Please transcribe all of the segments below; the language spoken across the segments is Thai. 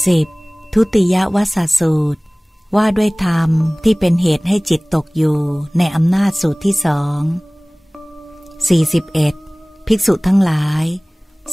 10. ทุติยวัสสูตร ว่าด้วยธรรมที่เป็นเหตุให้จิตตกอยู่ในอำนาจสูตรที่สอง 41. ภิกษุทั้งหลาย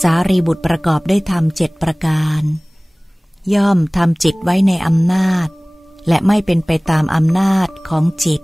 สารีบุตรประกอบด้วยธรรมเจ็ดประการ ย่อมทำจิตไว้ในอำนาจ และไม่เป็นไปตามอำนาจของจิต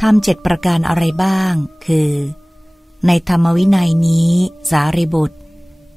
ทำเจ็ดประการอะไรบ้าง คือ ในธรรมวินัยนี้ สารีบุตร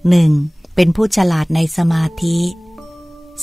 หนึ่งเป็นผู้ฉลาดในสมาธิ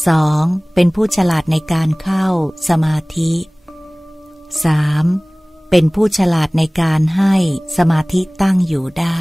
2. เป็นผู้ฉลาดในการเข้าสมาธิ 3. เป็นผู้ฉลาดในการให้สมาธิตั้งอยู่ได้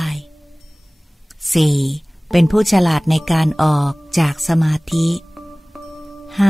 4. เป็นผู้ฉลาดในการออกจากสมาธิ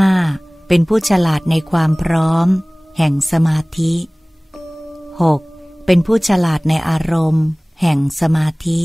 5. เป็นผู้ฉลาดในความพร้อม แห่งสมาธิ 6. เป็นผู้ฉลาดในอารมณ์ แห่งสมาธิ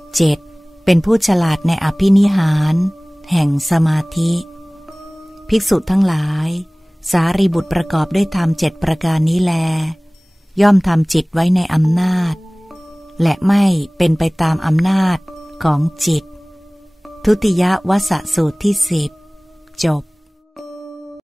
7. เป็นผู้ฉลาดในอภินิหาร แห่งสมาธิ ภิกษุทั้งหลาย สารีบุตรประกอบด้วยธรรมเจ็ดประการนี้แล ย่อมทำจิตไว้ในอำนาจ และไม่เป็นไปตามอำนาจของจิต ทุติยวัสสูตรที่สิบจบ